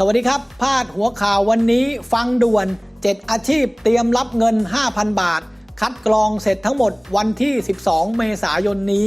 สวัสดีครับ พาดหัวข่าววันนี้ฟังด่วน 7 อาชีพเตรียมรับเงิน 5,000 บาท คัดกรองเสร็จทั้งหมดวันที่ 12 เมษายนนี้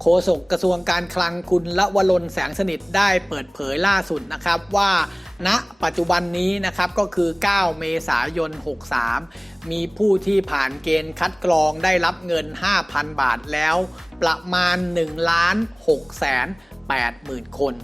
โฆษกกระทรวงการคลังคุณละวรนแสงสนิทได้เปิดเผยล่าสุดนะครับว่าณปัจจุบันนี้นะครับก็คือ 9 เมษายน 63 มีผู้ที่ผ่านเกณฑ์คัดกรองได้รับเงิน 5,000 บาทแล้วประมาณ1ล้าน6แสน8หมื่นคน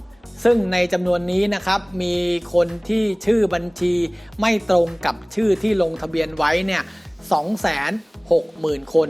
ซึ่งในจำนวนนี้นะครับมีคนที่ชื่อบัญชีไม่ตรงกับชื่อที่ลงทะเบียนไว้เนี่ย260,000 คน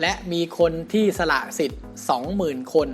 และมีคนที่สละสิทธิ์ 20,000 คน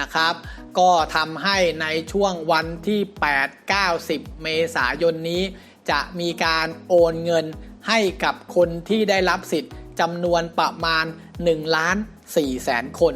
นะครับ ก็ทำให้ในช่วงวันที่ 8 9 10 เมษายนนี้ จะมีการโอนเงินให้กับคนที่ได้รับสิทธิ์จำนวนประมาณ1ล้าน4แสนคน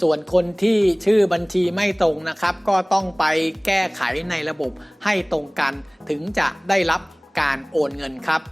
ส่วนคนที่ชื่อบัญชีไม่ตรงนะครับ ก็ต้องไปแก้ไขในระบบให้ตรงกัน ถึงจะได้รับการโอนเงินครับ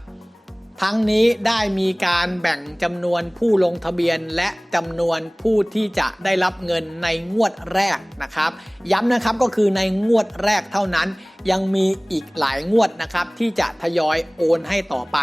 ทั้งนี้ได้มีการแบ่งจำนวนผู้ลงทะเบียนและจำนวนผู้ที่จะได้รับเงินในงวดแรกนะครับ ย้ำนะครับก็คือในงวดแรกเท่านั้น ยังมีอีกหลายงวดนะครับที่จะทยอยโอนให้ต่อไป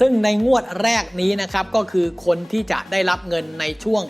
ซึ่งในงวดแรกนี้นะครับก็คือคนที่จะได้รับเงินในช่วง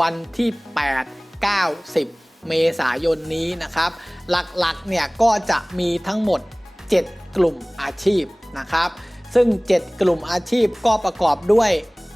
วันที่ 8 9 10 เมษายนนี้นะครับ หลักๆเนี่ยก็จะมีทั้งหมด 7 กลุ่มอาชีพนะครับ ซึ่ง 7 กลุ่มอาชีพก็ประกอบด้วย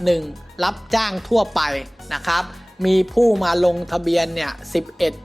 1. รับจ้างทั่วไปนะครับ มีผู้มาลงทะเบียนเนี่ย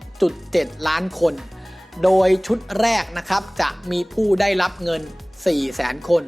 11.7 ล้านคน โดยชุดแรกนะครับจะมีผู้ได้รับเงิน4แสนคน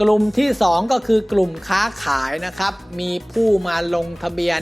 กลุ่มที่ 2 ก็คือกลุ่มค้าขายนะครับ มีผู้มาลงทะเบียน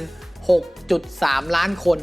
6.3 ล้านคน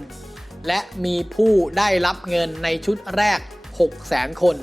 และมีผู้ได้รับเงินในชุดแรก6แสนคน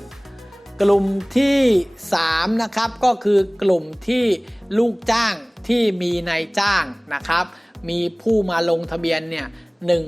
กลุ่มที่ 3 นะครับก็คือกลุ่มที่ลูกจ้างที่มีนายจ้างนะครับ มีผู้มาลงทะเบียนเนี่ย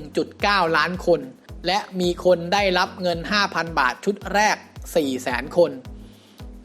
1.9 ล้านคน และมีคนได้รับเงิน 5,000 บาทชุดแรก4แสนคน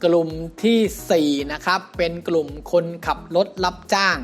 กลุ่มทีสี่ 4 นะครับ เป็นกลุ่มคนขับรถรับจ้าง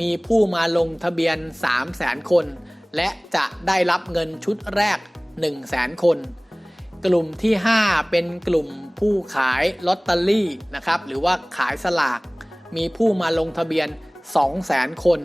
มีผู้มาลงทะเบียน 3 0 0แสนคน และจะได้รับเงินชุดแรก 1 0 0 0 0แสนคน กลุ่มที่ 5 เป็นกลุ่มผู้ขายลอตเตอรี่นะครับหรือว่าขายสลาก มีผู้มาลงทะเบียน 2 0 0แสนคน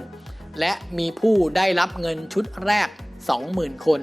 และมีผู้ได้รับเงินชุดแรก 20,000 คน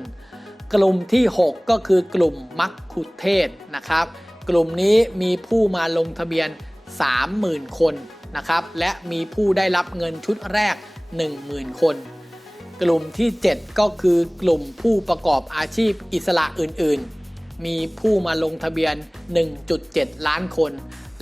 กลุ่มที่ 6 ก็คือกลุ่มมักคุเทศก์นะครับ กลุ่มนี้มีผู้มาลงทะเบียน 30,000 คน นะครับ และมีผู้ได้รับเงินชุดแรก 10,000 คน กลุ่มที่ 7 ก็คือกลุ่มผู้ประกอบอาชีพอิสระอื่นๆ มีผู้มาลงทะเบียน 1.7 ล้านคน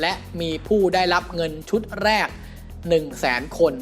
และมีผู้ได้รับเงินชุดแรก 1 0 0 0 0แสนคน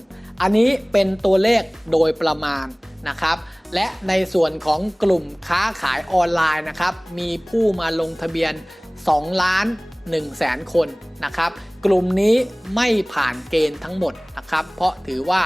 อันนี้เป็นตัวเลขโดยประมาณนะครับและในส่วนของกลุ่มค้าขายออนไลน์นะครับ มีผู้มาลงทะเบียน 2 ล้าน1แสนคนนะครับ กลุ่มนี้ไม่ผ่านเกณฑ์ทั้งหมดนะครับ เพราะถือว่า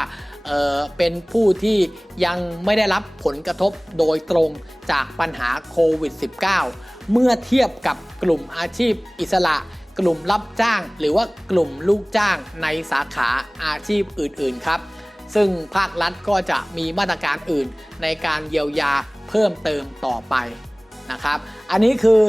เเป็นผู้ที่ยังไม่ได้รับผลกระทบโดยตรงจากปัญหาโควิด -19 เมื่อเทียบกับกลุ่มอาชีพอิสระกลุ่มรับจ้าง หรือว่ากลุ่มลูกจ้างในสาขาอาชีพอื่น ๆ ครับ ซึ่งภาครัฐก็จะมีมาตรการอื่นในการเยียวยาเพิ่มเติมต่อไปนะครับ อันนี้คือ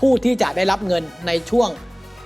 ผู้ที่จะได้รับเงินในช่วง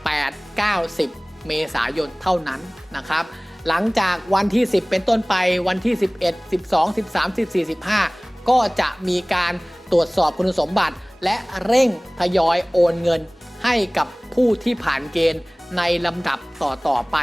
8 9 10 เมษายนเท่านั้นนะครับ หลังจากวันที่ 10 เป็นต้นไปวันที่ 11 12 13 14 15 ก็จะมีการตรวจสอบคุณสมบัติ และเร่งทยอยโอนเงินให้กับผู้ที่ผ่านเกณฑ์ในลำดับต่อๆไป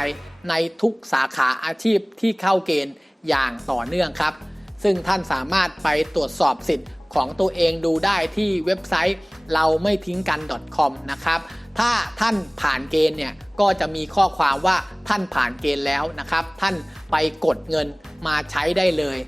ในทุกสาขาอาชีพที่เข้าเกณฑ์อย่างต่อเนื่องครับ ซึ่งท่านสามารถไปตรวจสอบสิทธิ์ ของตัวเองดูได้ที่เว็บไซต์เราไม่ทิ้งกัน .com นะครับ ถ้าท่านผ่านเกณฑ์เนี่ยก็จะมีข้อความว่าท่านผ่านเกณฑ์แล้วนะครับ ท่านไปกดเงินมาใช้ได้เลย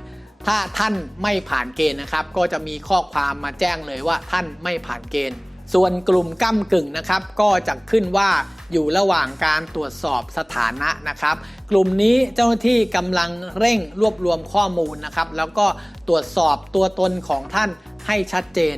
ถ้าท่านไม่ผ่านเกณฑ์นะครับ ก็จะมีข้อความมาแจ้งเลยว่าท่านไม่ผ่านเกณฑ์ ส่วนกลุ่มก้ากึ่งนะครับ ก็จะขึ้นว่า อยู่ระหว่างการตรวจสอบสถานะนะครับ กลุ่มนี้เจ้าหน้าที่กำลังเร่งรวบรวมข้อมูลนะครับ แล้วก็ตรวจสอบตัวตนของท่านให้ชัดเจน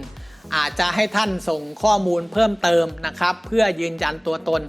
อาจจะให้ท่านส่งข้อมูลเพิ่มเติมนะครับ เพื่อยืนยันตัวตน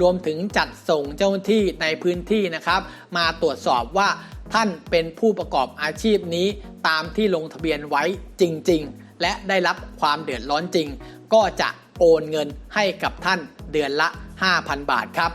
รวมถึงจัดส่งเจ้าหน้าที่ในพื้นที่นะครับ มาตรวจสอบว่าท่านเป็นผู้ประกอบอาชีพนี้ตามที่ลงทะเบียนไว้จริง ๆ และได้รับความเดือดร้อนจริง ก็จะโอนเงินให้กับท่านเดือนละ 5,000 บาทครับ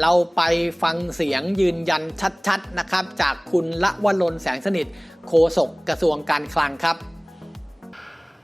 เราไปฟังเสียงยืนยันชัดๆนะครับ จากคุณละวลนแสงสนิทโฆษกกระทรวงการคลังครับ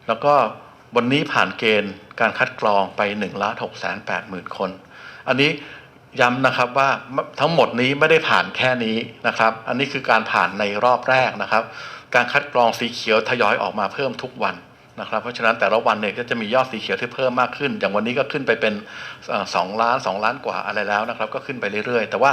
แล้วก็วันนี้ผ่านเกณฑ์การคัดกรองไป1ล้าน6แสน8หมื่นคน อันนี้ย้ำนะครับว่าทั้งหมดนี้ไม่ได้ผ่านแค่นี้นะครับ อันนี้คือการผ่านในรอบแรกนะครับ การคัดกรองสีเขียวทยอยออกมาเพิ่มทุกวัน นะครับเพราะฉะนั้นแต่ละวันเนี่ยก็จะมียอดสีเขียวที่เพิ่มมากขึ้น อย่างวันนี้ก็ขึ้นไปเป็นเอ่อสองล้านสองล้านกว่าอะไรแล้วนะครับ ก็ขึ้นไปเรื่อยๆ แต่ว่า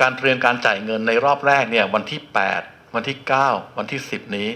การเตรียมการจ่ายเงินในรอบแรกเนี่ยวันที่ 8 วันที่ 9 วันที่ 10 นี้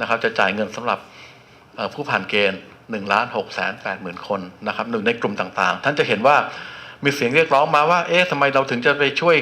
นะครับจะจ่ายเงินสำหรับผู้ผ่านเกณฑ์1ล้าน6แสน8หมื่นคนนะครับหนึ่งในกลุ่มต่างๆ ท่านจะเห็นว่ามีเสียงเรียกร้องมาว่า เอ๊ะทำไมเราถึงจะไปช่วย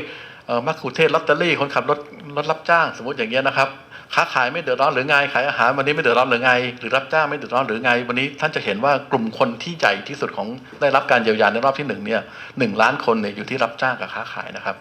มัคคุเทศลอตเตอรี่คนขับรถรถรับจ้าง สมมติอย่างเงี้ยนะครับ ค้าขายไม่เดือดร้อนหรือไงขายอาหารวันนี้ไม่เดือดร้อนหรือไง หรือรับจ้างไม่เดือดร้อนหรือไง วันนี้ท่านจะเห็นว่ากลุ่มคนที่ใหญ่ที่สุดของได้รับการเยียวยาในรอบที่หนึ่งเนี่ยหนึ่งล้านคนเนี่ยอยู่ที่รับจ้างกับค้าขายนะครับ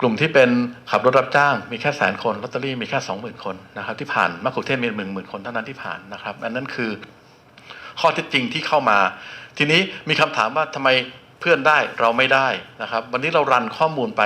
กลุ่มที่เป็นขับรถรับจ้างมีแค่แสนคนลอตเตอรี่มีแค่สองหมื่นคนนะครับ ที่ผ่านมะขุเทศมีหนึ่งหมื่นคนเท่านั้นที่ผ่านนะครับอันนั้นคือ ข้อเท็จจริงที่เข้ามา ทีนี้มีคำถามว่าทำไมเพื่อนได้เราไม่ได้นะครับ วันนี้เรารันข้อมูลไป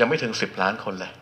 ยังไม่ถึง 10 ล้านคนเลย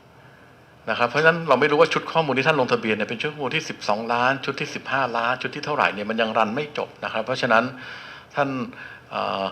นะครับเพราะฉะนั้นเราไม่รู้ว่าชุดข้อมูลที่ท่านลงทะเบียนเนี่ยเป็นชุดข้อมูลที่ 12 ล้าน ชุดที่ 15 ล้าน ชุดที่เท่าไหร่เนี่ยมันยังรันไม่จบนะครับ เพราะฉะนั้นท่านออ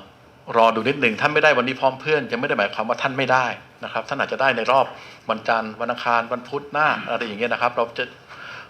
รอดูนิดหนึ่งท่านไม่ได้วันนี้พร้อมเพื่อนยังไม่ได้หมายความว่าท่านไม่ได้นะครับ ท่านอาจจะได้ในรอบวันจันทร์วันอังคารวันพุธหน้าอะไรอย่างเงี้ยนะครับ เราจะ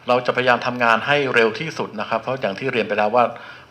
เราจะพยายามทำงานให้เร็วที่สุดนะครับ เพราะอย่างที่เรียนไปแล้วว่า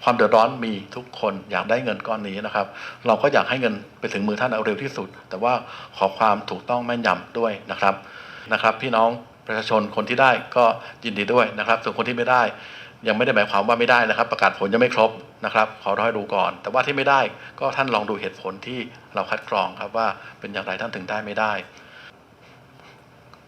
ความเดือดร้อนมีทุกคนอยากได้เงินก้อนนี้นะครับ เราก็อยากให้เงินไปถึงมือท่านเอาเร็วที่สุด แต่ว่าขอความถูกต้องแม่นยำด้วยนะครับ นะครับ พี่น้องประชาชนคนที่ได้ก็ยินดีด้วยนะครับ ส่วนคนที่ไม่ได้ยังไม่ได้หมายความว่าไม่ได้นะครับ ประกาศผลยังไม่ครบนะครับ ขอรอให้ดูก่อน แต่ว่าที่ไม่ได้ก็ท่านลองดูเหตุผลที่เราคัดกรองครับว่าเป็นอย่างไรท่านถึงได้ไม่ได้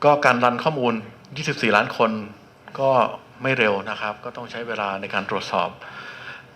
ก็การรันข้อมูล 24 ล้านคนก็ไม่เร็วนะครับ ก็ต้องใช้เวลาในการตรวจสอบ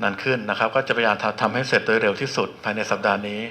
นานขึ้นนะครับ ก็จะพยายามทำทำให้เสร็จโดยเร็วที่สุดภายในสัปดาห์นี้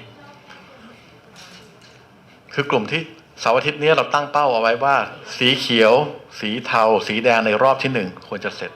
คือกลุ่มที่ เสาร์อาทิตย์นี้เราตั้งเป้าเอาไว้ว่า สีเขียว สีเทา สีแดงในรอบที่หนึ่งควรจะเสร็จ